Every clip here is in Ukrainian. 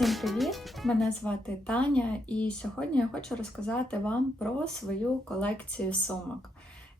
Всім привіт! Мене звати Таня, і сьогодні я хочу розказати вам про свою колекцію сумок.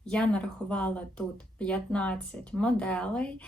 Я нарахувала тут 15 моделей,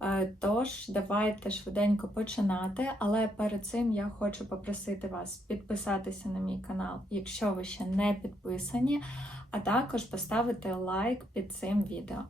е, тож давайте швиденько починати. Але перед цим я хочу попросити вас підписатися на мій канал, якщо ви ще не підписані, а також поставити лайк під цим відео.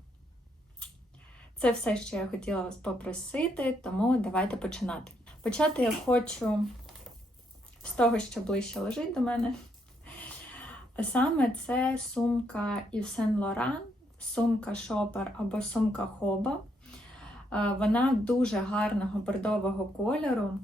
Це все, що я хотіла вас попросити, тому давайте починати. Почати я хочу з того, що ближче лежить до мене. Саме це сумка Yves Saint сумка Шопер або сумка Хоба. Е, Вона дуже гарного бордового кольору.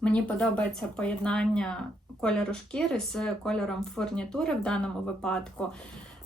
Мені подобається поєднання кольору шкіри з кольором фурнітури в даному випадку.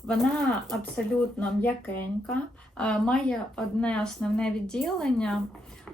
Вона абсолютно м'якенька, е, має одне основне відділення,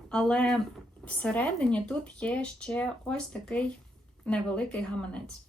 але всередині тут є ще ось такий невеликий гаманець.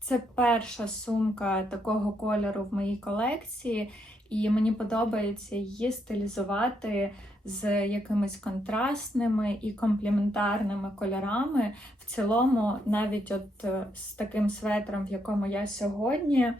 Це перша сумка такого кольору в моїй колекції, і мені подобається її стилізувати з якимись контрастними і компліментарними кольорами. В цілому, навіть от е, з таким светром, в якому я сьогодні,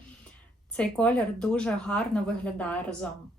цей колір дуже гарно виглядає разом.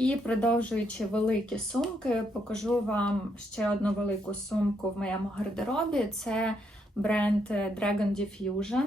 І продовжуючи великі сумки, покажу вам ще одну велику сумку в моєму гардеробі. Це бренд Dragon Diffusion.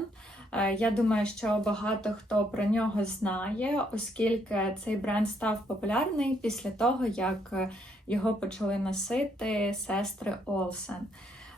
Е, Я думаю, що багато хто про нього знає, оскільки цей бренд став популярний після того, як його почали носити сестри Олсен.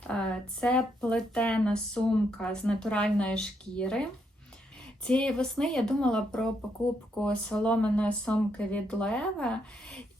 Е, Це плетена сумка з натуральної шкіри. Цієї весни я думала про покупку соломеної сумки від Леве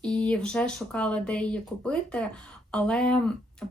і вже шукала, де її купити. Але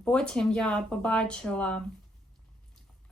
потім я побачила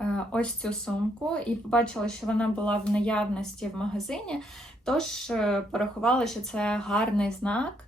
е, ось цю сумку і побачила, що вона була в наявності в магазині. Тож е, порахувала, що це гарний знак.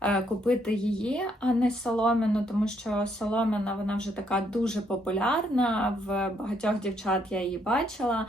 е, Купити її, а не соломину, тому що соломина вона вже така дуже популярна. В багатьох дівчат я її бачила.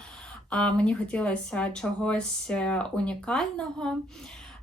А мені хотілося чогось е, унікального,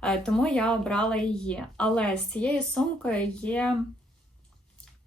е, тому я обрала її. Але з цією сумкою є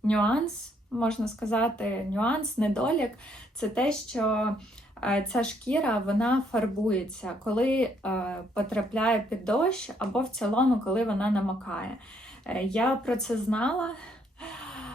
нюанс, можна сказати, нюанс, недолік це те, що е, ця шкіра вона фарбується, коли потрапляє під дощ, або в цілому, коли вона намокає. Я про це знала.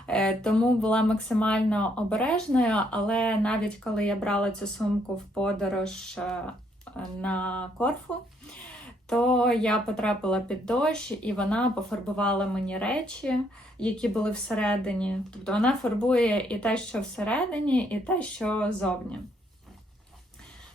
Е, Тому була максимально обережною, але навіть коли я брала цю сумку в подорож е, на Корфу, то я потрапила під дощ, і вона пофарбувала мені речі, які були всередині. Тобто вона фарбує і те, що всередині, і те, що зовні.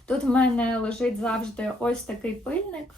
Тут в мене лежить завжди ось такий пильник.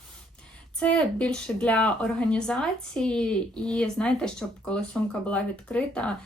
Це більше для організації, і знаєте, щоб коли сумка була відкрита,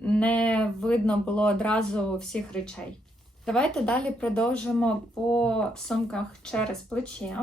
не видно було одразу всіх речей. Давайте далі продовжимо по сумках через плече.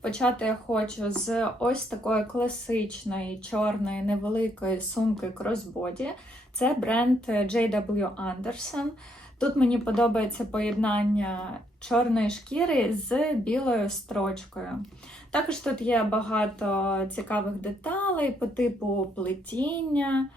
Почати я хочу з ось такої класичної чорної невеликої сумки кросбоді. Це бренд JW Anderson. Тут мені подобається поєднання чорної шкіри з білою строчкою. Також тут є багато цікавих деталей по типу плетіння.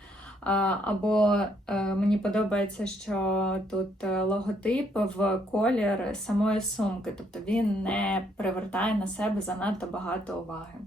Або е, мені подобається, що тут е, логотип в колір самої сумки, тобто він не привертає на себе занадто багато уваги.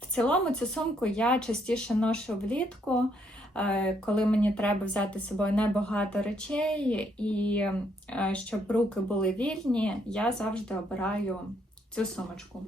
В цілому цю сумку я частіше ношу влітку, е, коли мені треба взяти з собою небагато речей, і щоб руки були вільні, я завжди обираю цю сумочку.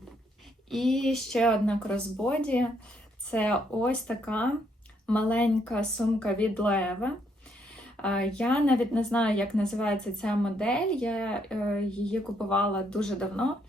І ще одна кросбоді це ось така маленька сумка від Леве. Я навіть не знаю, як називається ця модель. Я е, її купувала дуже давно.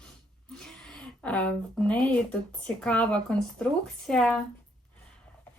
Е, В неї тут цікава конструкція.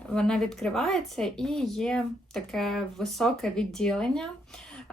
Вона відкривається і є таке високе відділення.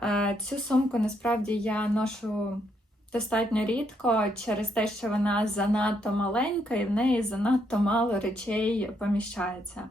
Е, Цю сумку насправді я ношу достатньо рідко через те, що вона занадто маленька і в неї занадто мало речей поміщається.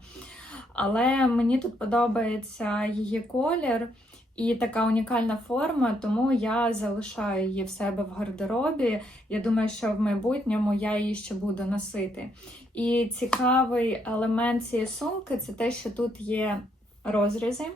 Але мені тут подобається її колір і така унікальна форма, тому я залишаю її в себе в гардеробі. Я думаю, що в майбутньому я її ще буду носити. І цікавий елемент цієї сумки це те, що тут є розрізи.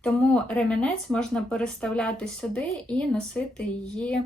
Тому ремінець можна переставляти сюди і носити її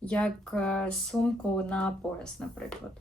як е, сумку на пояс, наприклад.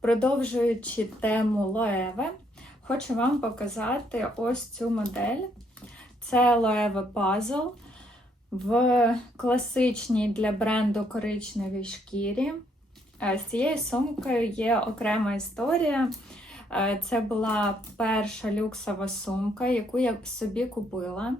Продовжуючи тему Лоеве, хочу вам показати ось цю модель. Це Loewe Puzzle в класичній для бренду коричневій шкірі. Е, З цією сумкою є окрема історія. Е, Це була перша люксова сумка, яку я собі купила.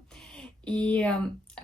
І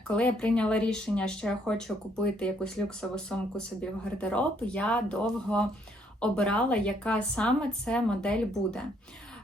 коли я прийняла рішення, що я хочу купити якусь люксову сумку собі в гардероб, я довго обирала, яка саме це модель буде.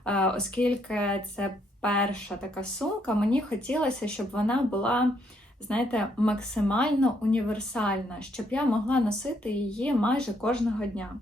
Е, Оскільки це перша така сумка, мені хотілося, щоб вона була, знаєте, максимально універсальна, щоб я могла носити її майже кожного дня.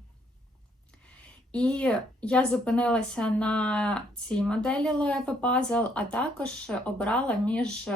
І я зупинилася на цій моделі Loewe Puzzle, а також обрала між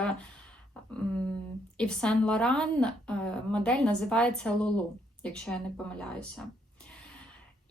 Yves Saint Laurent е, модель називається Lulu, якщо я не помиляюся.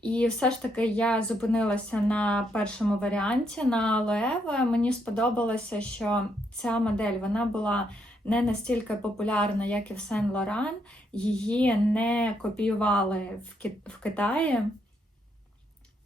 І все ж таки я зупинилася на першому варіанті на Loewe. Мені сподобалося, що ця модель вона була не настільки популярна, як і в Saint Laurent. Її не копіювали в Китаї.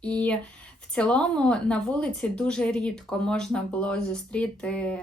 І в цілому на вулиці дуже рідко можна було зустріти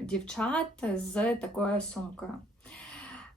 дівчат з такою сумкою.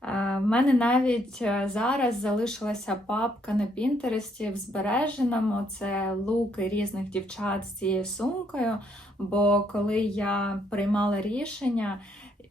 Е, В мене навіть е, зараз залишилася папка на Пінтересті в збереженому. Це луки різних дівчат з цією сумкою. Бо коли я приймала рішення,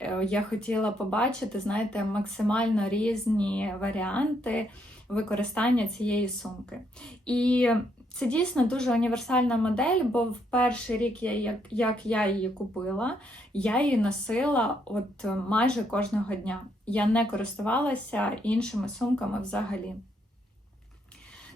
е, я хотіла побачити, знаєте, максимально різні варіанти використання цієї сумки. І це дійсно дуже універсальна модель, бо в перший рік, я, як, як я її купила, я її носила от майже кожного дня. Я не користувалася іншими сумками взагалі.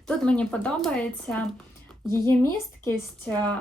Тут мені подобається її місткість. е,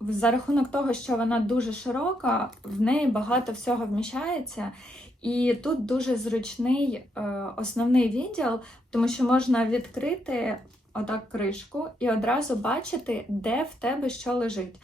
За рахунок того, що вона дуже широка, в неї багато всього вміщається. І тут дуже зручний е, основний відділ, тому що можна відкрити отак кришку і одразу бачити, де в тебе що лежить.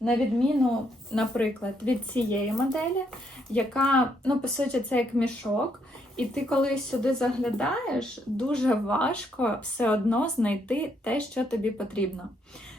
На відміну, наприклад, від цієї моделі, яка, ну, по суті, це як мішок, і ти, коли сюди заглядаєш, дуже важко все одно знайти те, що тобі потрібно.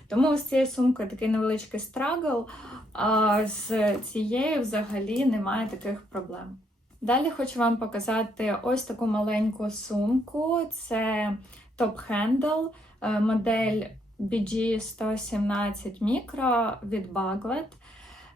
Тому з цією сумкою такий невеличкий страгл, а з цією взагалі немає таких проблем. Далі хочу вам показати ось таку маленьку сумку. Це Е, модель BG117 Micro від Baglet.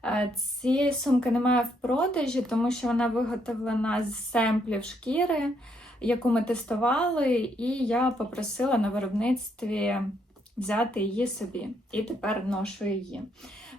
Е, Цієї сумки немає в продажі, тому що вона виготовлена з семплів шкіри, яку ми тестували, і я попросила на виробництві взяти її собі. І тепер ношу її.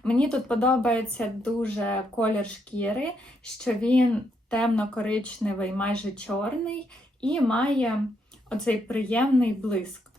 Мені тут подобається дуже колір шкіри, що він темно-коричневий, майже чорний, і має оцей приємний блиск.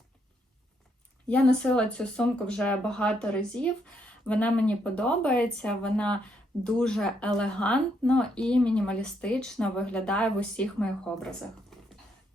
Я носила цю сумку вже багато разів. Вона мені подобається, вона дуже елегантно і мінімалістично виглядає в усіх моїх образах.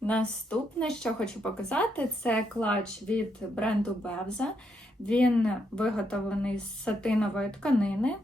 Наступне, що хочу показати, це клач від бренду Bevza. Він виготовлений з сатинової тканини,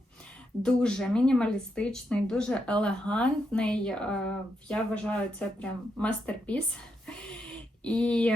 дуже мінімалістичний, дуже елегантний. Е, Я вважаю, це прям мастерпіс. І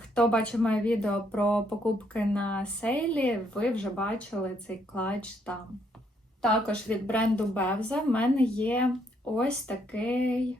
хто бачив моє відео про покупки на сейлі, ви вже бачили цей клач там. Також від бренду Bevza в мене є ось такий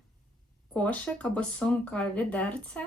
кошик або сумка відерце.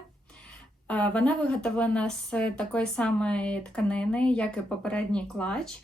Вона виготовлена з такої самої тканини, як і попередній клач.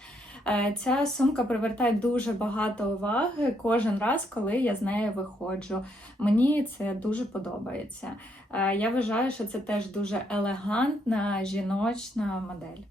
Е, Ця сумка привертає дуже багато уваги кожен раз, коли я з нею виходжу. Мені це дуже подобається. Е, Я вважаю, що це теж дуже елегантна жіночна модель.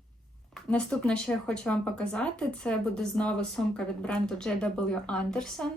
Наступне, що я хочу вам показати, це буде знову сумка від бренду JW Anderson.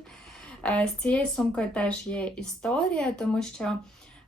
Е, З цією сумкою теж є історія, тому що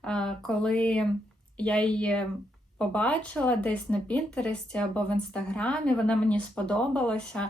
е, коли я її побачила десь на Пінтересті або в інстаграмі, вона мені сподобалася.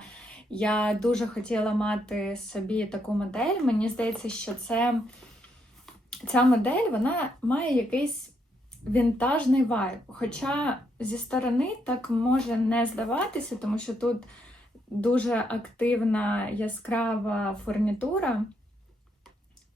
Я дуже хотіла мати собі таку модель. Мені здається, що це ця модель вона має якийсь вінтажний вайб. Хоча зі сторони так може не здаватися, тому що тут дуже активна яскрава фурнітура.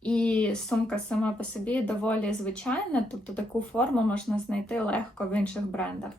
І сумка сама по собі доволі звичайна, тобто таку форму можна знайти легко в інших брендах.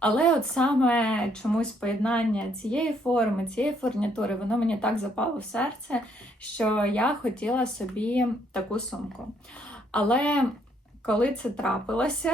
Але от саме чомусь поєднання цієї форми, цієї фурнітури, воно мені так запало в серце, що я хотіла собі таку сумку. Але коли це трапилося,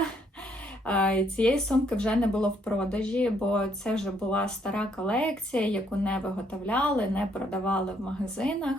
е, цієї сумки вже не було в продажі, бо це вже була стара колекція, яку не виготовляли, не продавали в магазинах.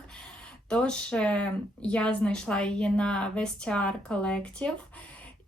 Тож е, я знайшла її на Vestiaire Collective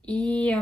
і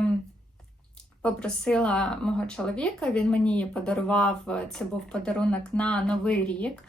попросила мого чоловіка, він мені її подарував. Це був подарунок на Новий рік.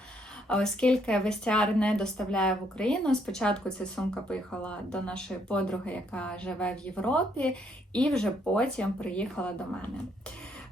Оскільки Вестіар не доставляє в Україну, спочатку ця сумка поїхала до нашої подруги, яка живе в Європі, і вже потім приїхала до мене.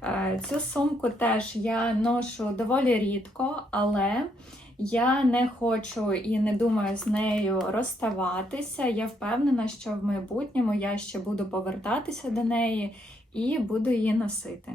Е, цю сумку теж я ношу доволі рідко, але я не хочу і не думаю з нею розставатися. Я впевнена, що в майбутньому я ще буду повертатися до неї і буду її носити.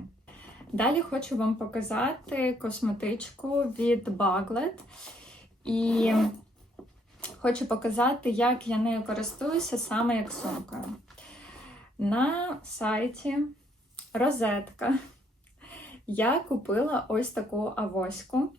Далі хочу вам показати косметичку від Baglet. І хочу показати, як я нею користуюся саме як сумкою. На сайті розетка я купила ось таку авоську.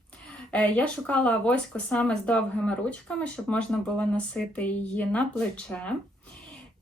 Е, я шукала авоську саме з довгими ручками, щоб можна було носити її на плече.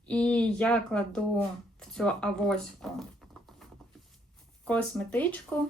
І я кладу цю авоську косметичку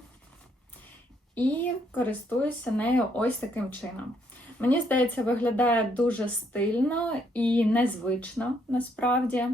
і користуюся нею ось таким чином. Мені здається, виглядає дуже стильно і незвично насправді.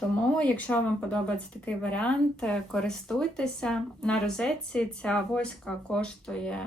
Тому, якщо вам подобається такий варіант, користуйтеся. На розетці ця воська коштує,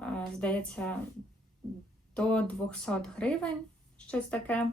е, здається, до 200 гривень, щось таке.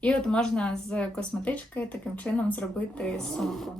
І от можна з косметички таким чином зробити сумку.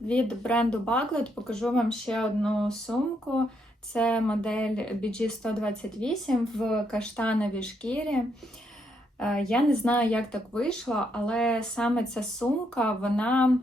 Від бренду Baglet покажу вам ще одну сумку. Це модель BG128 в каштановій шкірі. Е, я не знаю, як так вийшло, але саме ця сумка вона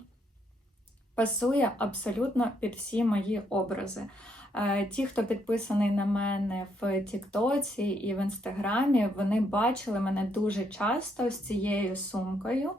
пасує абсолютно під всі мої образи. Е, ті, хто підписаний на мене в Тіктоці і в Інстаграмі, вони бачили мене дуже часто з цією сумкою.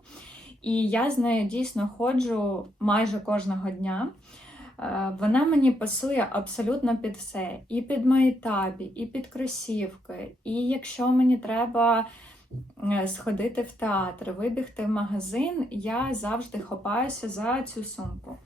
І я з нею дійсно ходжу майже кожного дня. Е, вона мені пасує абсолютно під все. І під мої табі, і під кросівки. І якщо мені треба сходити в театр, вибігти в магазин, я завжди хопаюся за цю сумку.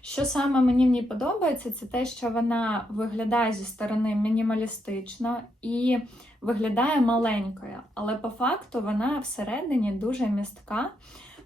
Що саме мені в ній подобається, це те, що вона виглядає зі сторони мінімалістично і виглядає маленькою, але по факту вона всередині дуже містка.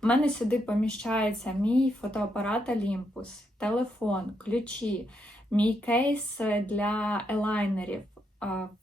У мене сюди поміщається мій фотоапарат Olympus, телефон, ключі, мій кейс для елайнерів,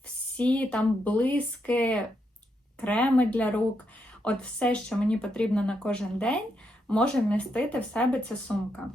всі там блиски, креми для рук. От все, що мені потрібно на кожен день, може вмістити в себе ця сумка.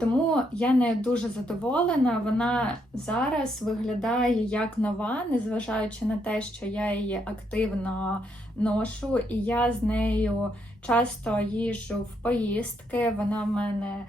Тому я не дуже задоволена. Вона зараз виглядає як нова, незважаючи на те, що я її активно ношу, і я з нею часто їжджу в поїздки. Вона в мене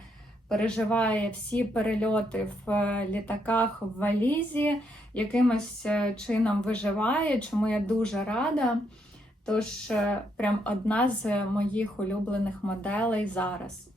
переживає всі перельоти в літаках в валізі, якимось е, чином виживає, чому я дуже рада. Тож, е, прям одна з моїх улюблених моделей зараз.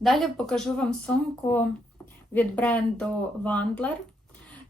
Далі покажу вам сумку від бренду Wandler.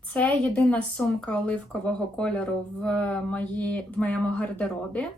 Це єдина сумка оливкового кольору в, мої, в моєму гардеробі.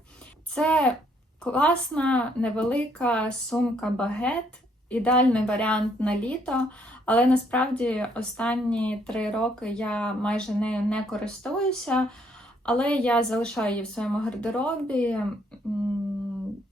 Це класна, невелика сумка багет, ідеальний варіант на літо, але насправді останні три роки я майже нею не користуюся, але я залишаю її в своєму гардеробі.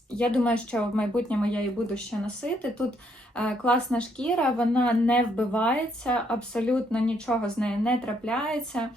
Я думаю, що в майбутньому я її буду ще носити. Тут е, класна шкіра, вона не вбивається, абсолютно нічого з нею не трапляється.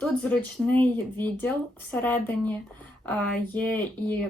Тут зручний відділ всередині, е, є і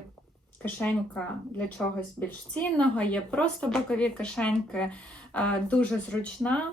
кишенька для чогось більш цінного, є просто бокові кишеньки, е, дуже зручна,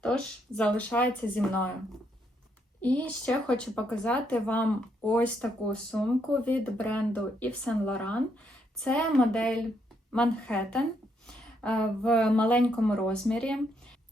тож залишається зі мною. І ще хочу показати вам ось таку сумку від бренду Yves Saint Laurent. Це модель Manhattan е, в маленькому розмірі.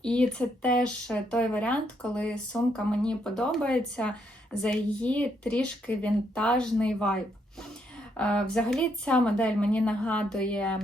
І це теж той варіант, коли сумка мені подобається за її трішки вінтажний вайб. Е, Взагалі, ця модель мені нагадує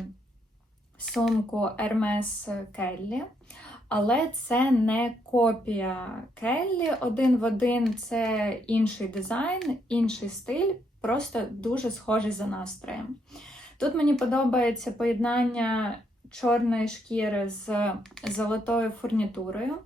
сумку Hermes Kelly, але це не копія Келлі один в один, це інший дизайн, інший стиль, просто дуже схожий за настроєм. Тут мені подобається поєднання чорної шкіри з золотою фурнітурою.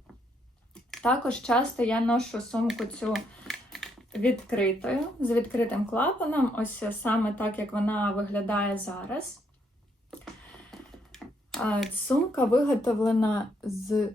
Також часто я ношу сумку цю відкритою, з відкритим клапаном, ось саме так, як вона виглядає зараз. Сумка виготовлена з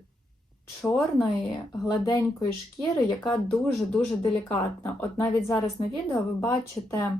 чорної гладенької шкіри, яка дуже-дуже делікатна. От навіть зараз на відео ви бачите,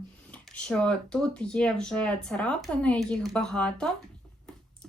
що тут є вже царапини, їх багато,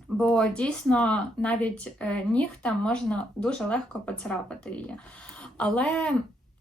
бо дійсно навіть е, нігтем можна дуже легко поцарапати її. Але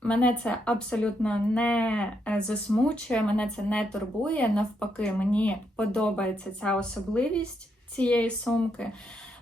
мене це абсолютно не е, засмучує, мене це не турбує. Навпаки, мені подобається ця особливість цієї сумки.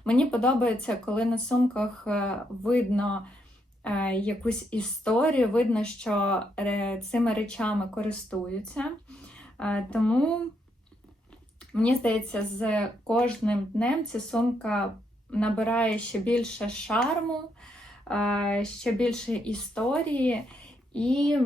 Мені подобається, коли на сумках е, видно е, якусь історію, видно, що цими речами користуються. Тому, мені здається, з кожним днем ця сумка набирає ще більше шарму, ще більше історії, і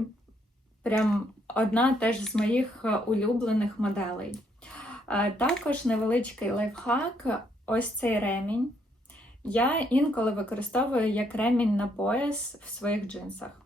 прям одна теж з моїх улюблених моделей. Також невеличкий лайфхак ось цей ремінь. Я інколи використовую як ремінь на пояс в своїх джинсах.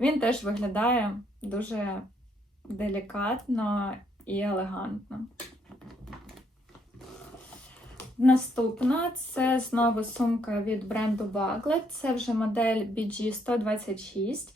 Він теж виглядає дуже делікатно і елегантно. Наступна це знову сумка від бренду Baglet. Це вже модель BG126,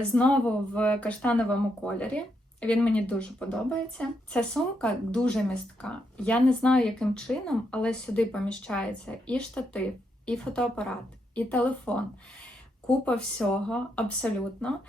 знову в каштановому кольорі. Він мені дуже подобається. Ця сумка дуже містка. Я не знаю, яким чином, але сюди поміщається і штатив, і фотоапарат, і телефон. Купа всього абсолютно.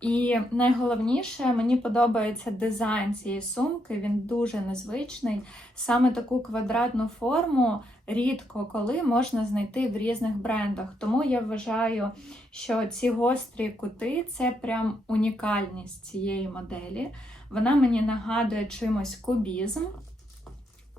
І найголовніше, мені подобається дизайн цієї сумки, він дуже незвичний. Саме таку квадратну форму рідко коли можна знайти в різних брендах. Тому я вважаю, що ці гострі кути це прям унікальність цієї моделі. Вона мені нагадує чимось кубізм.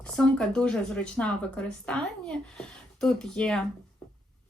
Сумка дуже зручна у використанні. Тут є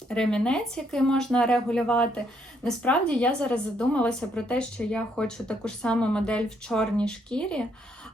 ремінець, який можна регулювати. Насправді я зараз задумалася про те, що я хочу таку ж саму модель в чорній шкірі,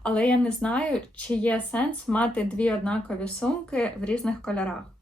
але я не знаю, чи є сенс мати дві однакові сумки в різних кольорах.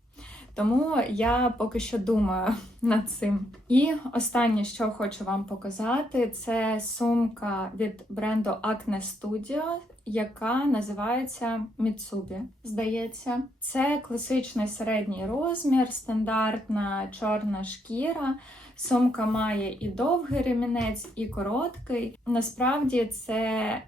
Тому я поки що думаю над цим. І останнє, що хочу вам показати, це сумка від бренду Acne Studio, яка називається Mitsubi, здається. Це класичний середній розмір, стандартна чорна шкіра. Сумка має і довгий ремінець, і короткий. Насправді це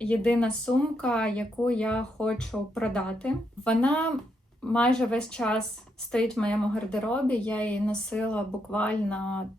єдина сумка, яку я хочу продати. Вона майже весь час стоїть в моєму гардеробі. Я її носила буквально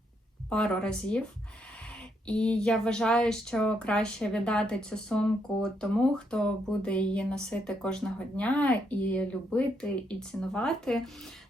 пару разів. І я вважаю, що краще віддати цю сумку тому, хто буде її носити кожного дня і любити, і цінувати.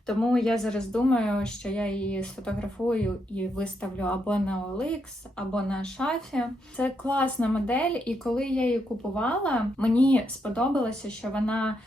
Тому я зараз думаю, що я її сфотографую і виставлю або на OLX, або на шафі. Це класна модель, і коли я її купувала, мені сподобалося, що вона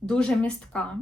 дуже містка.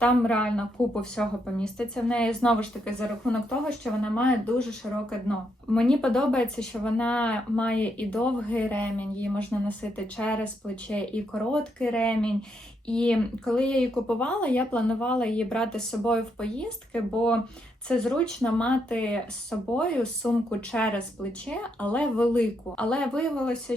Там реально купу всього поміститься в неї. Знову ж таки, за рахунок того, що вона має дуже широке дно. Мені подобається, що вона має і довгий ремінь, її можна носити через плече, і короткий ремінь. І коли я її купувала, я планувала її брати з собою в поїздки, бо це зручно мати з собою сумку через плече, але велику. Але виявилося,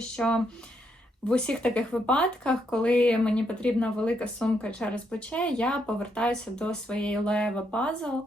що в усіх таких випадках, коли мені потрібна велика сумка через плече, я повертаюся до своєї леви пазл,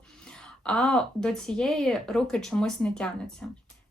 а до цієї руки чомусь не тянуться.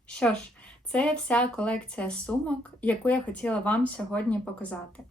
Що ж, це вся колекція сумок, яку я хотіла вам сьогодні показати.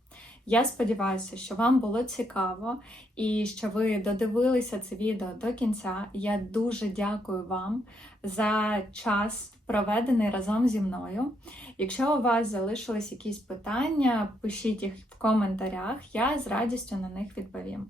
Я сподіваюся, що вам було цікаво і що ви додивилися це відео до кінця. Я дуже дякую вам за час, проведений разом зі мною. Якщо у вас залишились якісь питання, пишіть їх в коментарях, я з радістю на них відповім.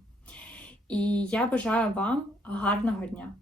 І я бажаю вам гарного дня!